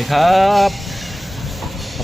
ดีครับ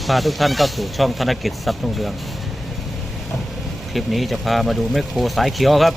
พาทุกท่านเข้าสู่ช่องธนกิจทรัพย์รุ่งเรือง คลิปนี้จะพามาดูแมคโครสายเขียวครับ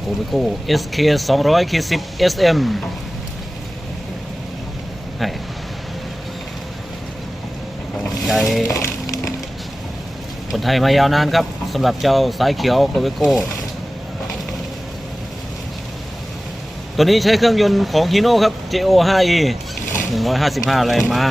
โอเบโก้ SK 200ขีด10 SM ให้ของใจคนไทยมายาวนานครับสำหรับเจ้าสายเขียวโกเวโก้ ตัวนี้ใช้เครื่องยนต์ของ Hino ครับ JO 5E 155แรงม้า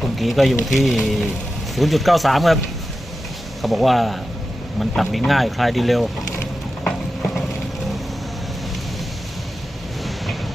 คุณกีก็อยู่ที่ 0.93 ครับ เขาบอกว่ามันตัดดินง่าย คลายดินเร็ว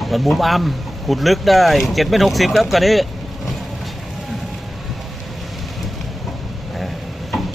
ส่วนบูมอัมขุดลึกได้7เมตร60 ครับคันนี้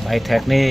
ใบแท็กนี่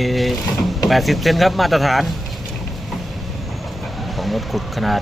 80 เซนครับ มาตรฐาน รถขุดขนาด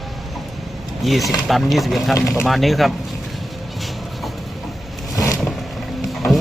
20 ตัน 21 ตัน ประมาณนี้ครับ โอ้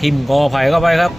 ทิมกอไผ่เข้าไปครับ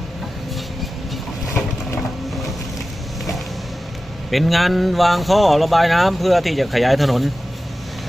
เป็นงานวางท่อระบายน้ำเพื่อที่จะขยายถนน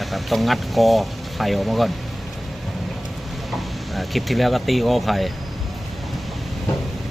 นะครับต้องงัดกอไผ่ออกมาก่อนอคลิปที่แล้วก็ตีกอไผ่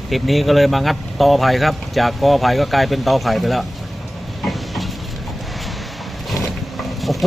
คลิปนี้ก็เลยมางัดตอไผ่ครับ จากกอไผ่ก็กลายเป็นตอไผ่ไปแล้ว โอ้โห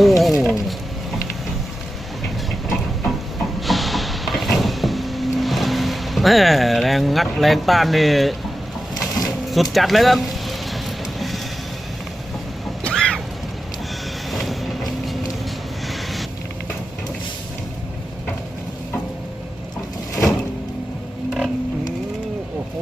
แม่แรงงัดแรงต้านนี่สุดจัดเลยครับ โอ้โห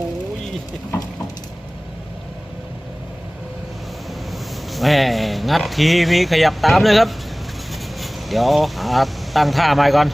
แม่งัดทีมีขยับตามเลยครับ เดี๋ยวหาตั้งท่าใหม่ก่อน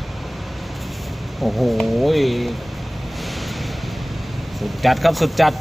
โอ้โห สุดจัดครับสุดจัด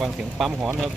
ฟัง เสียงปั๊มหอนครับ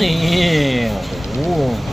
นี่โอ้โห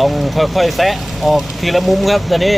ต้องค่อยๆแซะออกทีละมุมครับตอนนี้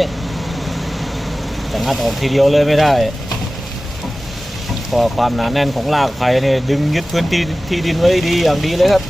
จะงัดออกทีเดียวเลยไม่ได้เพอความหนาแน่นของลากไผ่เนี่ยดึงยึดพื้นที่ที่ดินไว้ดีอย่างดีเลยครับ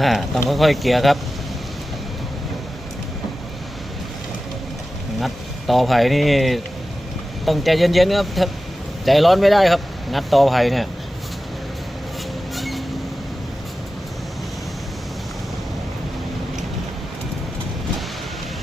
อ่าต้องค่อยๆเกลี่ยครับงัดต่อไผ่นี่ต้องใจเย็นๆครับใจร้อนไม่ได้ครับ งัดต่อไผ่เนี่ย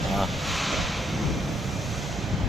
อ่า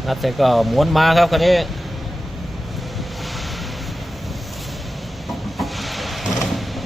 งัดเสร็จก็ม้วนมาครับคันนี้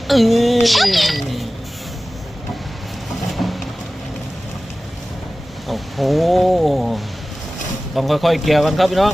เอ้ โอ้โห ต้องค่อยๆเกี่ยวกันครับพี่น้อง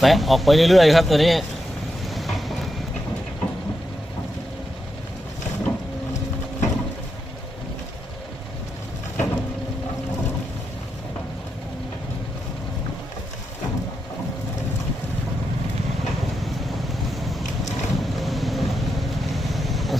แตะออกไปเรื่อยๆครับตัวนี้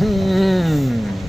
อืม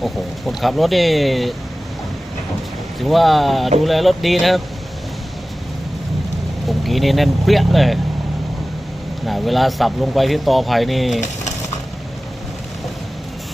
โอ้โหคนขับรถนี่ถือว่าดูแลรถดีนะครับผมกี้นี่แน่นเปรี้ยเลยนะเวลาสับลงไปที่ตอไผ่นี่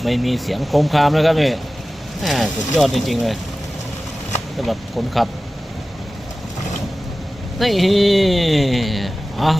ไม่มีเสียงโครมครามเลยครับนี่สุดยอดจริง ๆ เลยสำหรับคนขับนี่อะ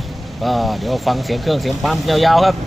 ก็เดี๋ยวฟังเสียงเครื่องเสียงปั๊มยาวๆครับ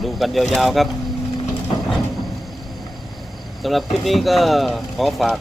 เอ่กันยาวๆครับสำหรับคลิปนี้ก็ขอฝาก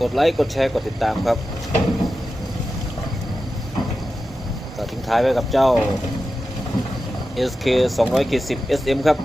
กดไลค์ กดแชร์ กดติดตามครับก็ทิ้งท้ายไว้กับเจ้า SK 200 10 SM ครับ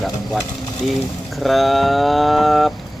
สวัสดีครับ